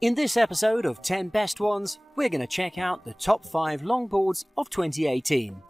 In this episode of 10 Best Ones, we're going to check out the top 5 longboards of 2018.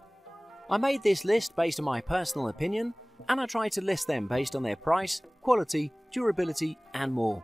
I made this list based on my personal opinion, and I tried to list them based on their price, quality, durability, and more.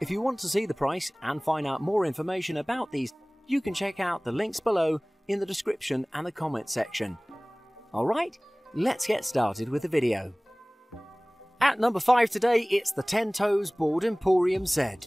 If you want to see the price and find out more information about these, you can check out the links below in the description and the comment section. Alright, let's get started with the video. At number 5 today, it's the 10 Toes Board Emporium Zed.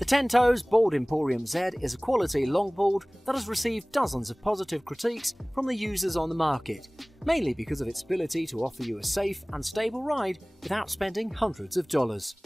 The 10 Toes Board Emporium Zed is a quality longboard that has received dozens of positive critiques from the users on the market, mainly because of its ability to offer you a safe and stable ride without spending hundreds of dollars.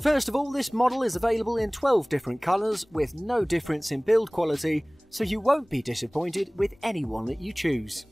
First of all, this model is available in 12 different colours with no difference in build quality, so you won't be disappointed with any one that you choose.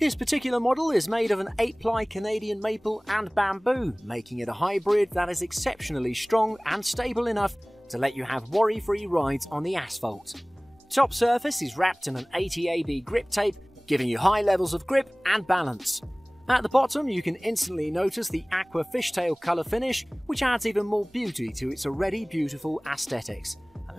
This particular model is made of an 8-ply Canadian maple and bamboo, making it a hybrid that is exceptionally strong and stable enough to let you have worry-free rides on the asphalt. Top surface is wrapped in an 80AB grip tape, giving you high levels of grip and balance. At the bottom you can instantly notice the aqua fishtail colour finish, which adds even more beauty to its already beautiful aesthetics. And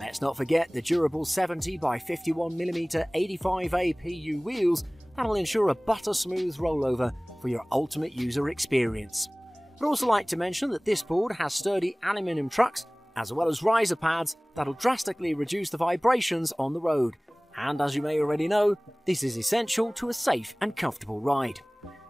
let's not forget the durable 70 by 51mm 85 APU wheels that'll ensure a butter smooth rollover for your ultimate user experience. I'd also like to mention that this board has sturdy aluminium trucks as well as riser pads that'll drastically reduce the vibrations on the road. And as you may already know, this is essential to a safe and comfortable ride.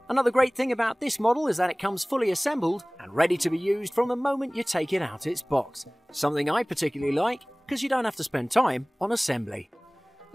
Another great thing about this model is that it comes fully assembled and ready to be used from the moment you take it out its box. Something I particularly like because you don't have to spend time on assembly.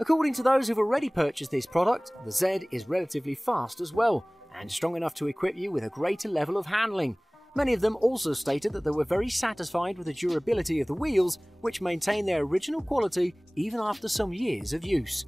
According to those who've already purchased this product, the Zed is relatively fast as well, and strong enough to equip you with a greater level of handling. Many of them also stated that they were very satisfied with the durability of the wheels, which maintain their original quality even after some years of use.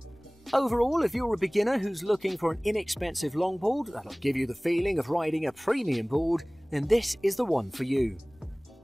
Overall, if you're a beginner who's looking for an inexpensive longboard that'll give you the feeling of riding a premium board, then this is the one for you.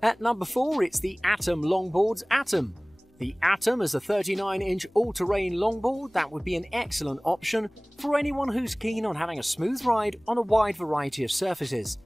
At number 4, it's the Atom Longboards Atom. The Atom is a 39 inch all terrain longboard that would be an excellent option for anyone who's keen on having a smooth ride on a wide variety of surfaces.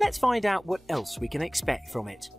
Let's find out what else we can expect from it.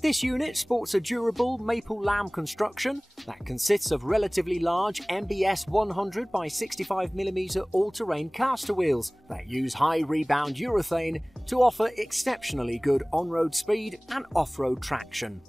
This unit sports a durable maple lamb construction that consists of relatively large MBS 100 by 65mm all-terrain caster wheels that use high rebound urethane to offer exceptionally good on-road speed and off-road traction.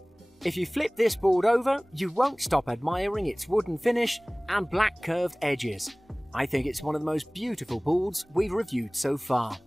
If you flip this board over, you won't stop admiring its wooden finish and black curved edges. I think it's one of the most beautiful boards we've reviewed so far.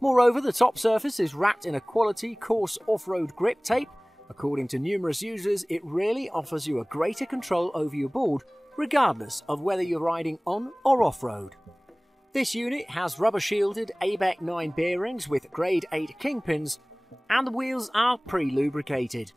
Moreover, the top surface is wrapped in a quality coarse off-road grip tape. According to numerous users, it really offers you a greater control over your board, regardless of whether you're riding on or off-road. This unit has rubber shielded ABEC 9 bearings with grade 8 kingpins, and the wheels are pre-lubricated.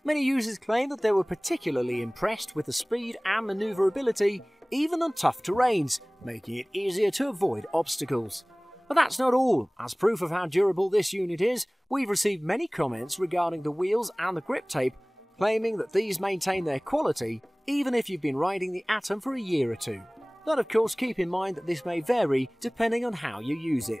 Many users claim that they were particularly impressed with the speed and manoeuvrability even on tough terrains, making it easier to avoid obstacles. But that's not all. As proof of how durable this unit is, we've received many comments regarding the wheels and the grip tape, claiming that these maintain their quality even if you've been riding the Atom for a year or two. But of course keep in mind that this may vary depending on how you use it.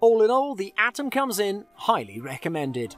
All in all, the Atom comes in highly recommended.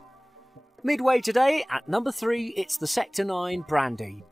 Midway today, at number 3, it's the Sector 9 Brandy.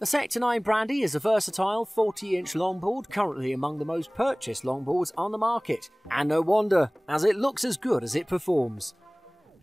The Sector 9 Brandy is a versatile 40 inch longboard currently among the most purchased longboards on the market, and no wonder, as it looks as good as it performs.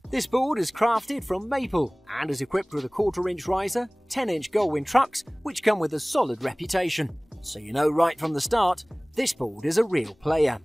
This board is crafted from maple and is equipped with a quarter inch riser, 10 inch Gullwing trucks, which come with a solid reputation. So you know right from the start, this board is a real player.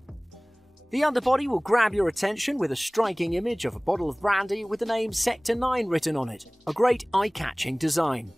The underbody will grab your attention with a striking image of a bottle of brandy with the name Sector 9 written on it, a great eye-catching design.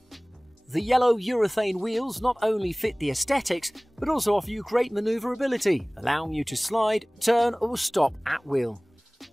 The yellow urethane wheels not only fit the aesthetics, but also offer you great manoeuvrability, allowing you to slide, turn or stop at will.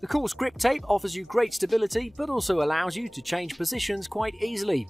The coarse grip tape offers you great stability, but also allows you to change positions quite easily.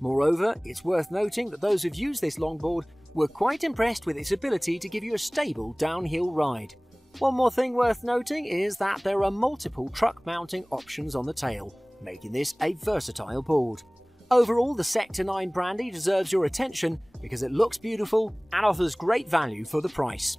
Moreover, it's worth noting that those who've used this longboard were quite impressed with its ability to give you a stable downhill ride. One more thing worth noting is that there are multiple truck mounting options on the tail, making this a versatile board. Overall, the Sector 9 Brandy deserves your attention because it looks beautiful and offers great value for the price.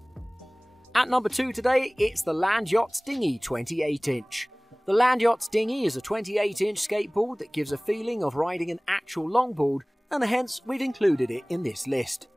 At number 2 today, it's the Landyachtz Dinghy 28 inch. The Landyachtz Dinghy is a 28 inch skateboard that gives a feeling of riding an actual longboard and hence we've included it in this list.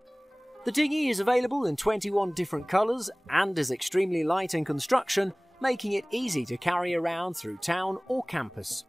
The dinghy is available in 21 different colours and is extremely light in construction, making it easy to carry around through town or campus.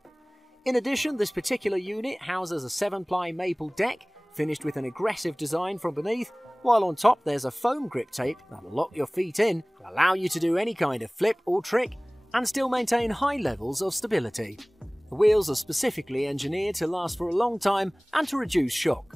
In addition, this particular unit houses a 7-ply maple deck finished with an aggressive design from beneath, while on top there's a foam grip tape that'll lock your feet in, allow you to do any kind of flip or trick, and still maintain high levels of stability. The wheels are specifically engineered to last for a long time and to reduce shock.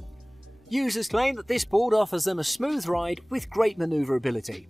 Users claim that this board offers them a smooth ride with great manoeuvrability.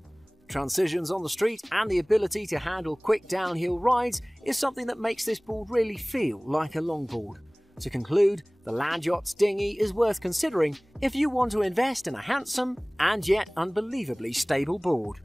Transitions on the street and the ability to handle quick downhill rides is something that makes this board really feel like a longboard. To conclude, the Landyachtz dinghy is worth considering if you want to invest in a handsome and yet unbelievably stable board.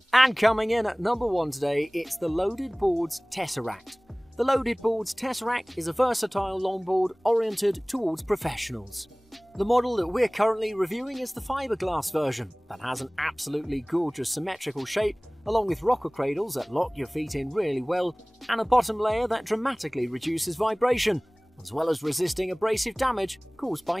And coming in at number one today, it's the Loaded Boards Tesseract. The Loaded Boards Tesseract is a versatile longboard oriented towards professionals. The model that we're currently reviewing is the fiberglass version that has an absolutely gorgeous symmetrical shape along with rocker cradles that lock your feet in really well and a bottom layer that dramatically reduces vibration as well as resisting abrasive damage caused by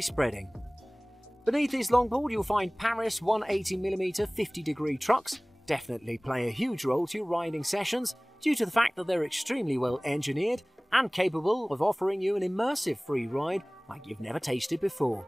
spreading. Beneath this longboard you'll find Paris 180mm 50 degree trucks definitely play a huge role to your riding sessions due to the fact that they're extremely well engineered and capable of offering you an immersive free ride like you've never tasted before.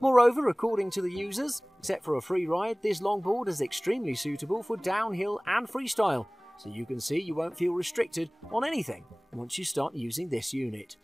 Moreover, according to the users, except for a free ride, this longboard is extremely suitable for downhill and freestyle, so you can see you won't feel restricted on anything once you start using this unit.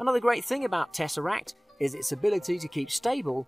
Another great thing about Tesseract is its ability to keep stable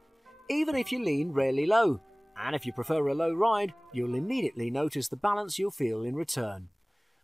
even if you lean really low, and if you prefer a low ride, you'll immediately notice the balance you'll feel in return.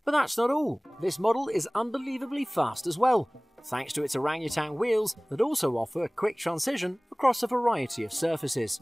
But that's not all. This model is unbelievably fast as well, thanks to its Orangatang wheels that also offer a quick transition across a variety of surfaces.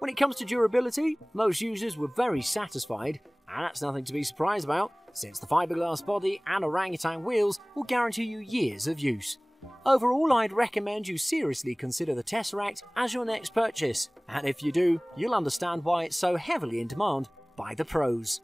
When it comes to durability, most users were very satisfied, and that's nothing to be surprised about, since the fiberglass body and Orangatang wheels will guarantee you years of use. Overall, I'd recommend you seriously consider the Tesseract as your next purchase, and if you do, you'll understand why it's so heavily in demand by the pros.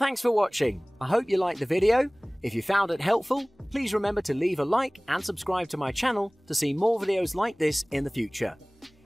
Thanks for watching. I hope you liked the video. If you found it helpful, please remember to leave a like and subscribe to my channel to see more videos like this in the future.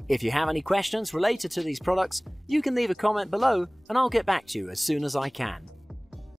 If you have any questions related to these products, you can leave a comment below and I'll get back to you as soon as I can.